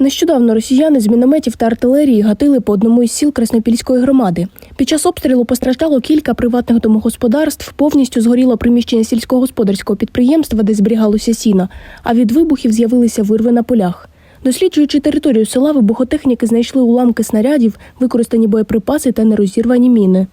Нещодавно росіяни з мінометів та артилерії гатили по одному із сіл Краснопільської громади. Під час обстрілу постраждало кілька приватних домогосподарств, повністю згоріло приміщення сільськогосподарського підприємства, де зберігалося сіно, а від вибухів з'явилися вирви на полях. Досліджуючи територію села, вибухотехніки знайшли уламки снарядів, використані боєприпаси та нерозірвані міни.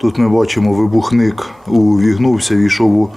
Тут ми бачимо, вибухник увігнувся, війшов у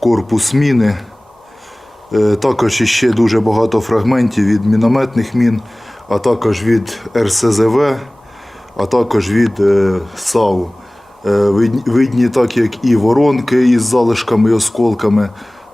корпус міни. Е, Також іще дуже багато фрагментів від мінометних мін, а також від РСЗВ, а також від е, САУ. Е, видні- так як і воронки із залишками і осколками,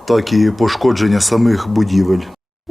так і пошкодження самих будівель.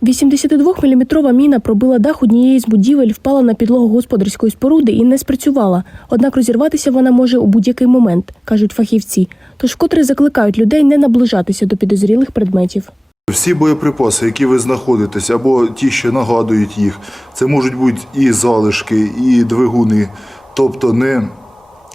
82-мм міна пробила дах однієї з будівель, впала на підлогу господарської споруди і не спрацювала. Однак розірватися вона може у будь-який момент, кажуть фахівці. Тож вкотре закликають людей не наближатися до підозрілих предметів. Всі боєприпаси, які ви знаходитесь, або ті, що нагадують їх, це можуть бути і залишки, і двигуни. Тобто не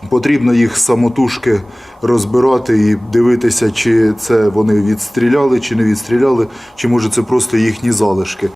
потрібно їх самотужки розбирати і дивитися, чи це вони відстріляли, чи не відстріляли, чи може це просто їхні залишки.